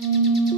Música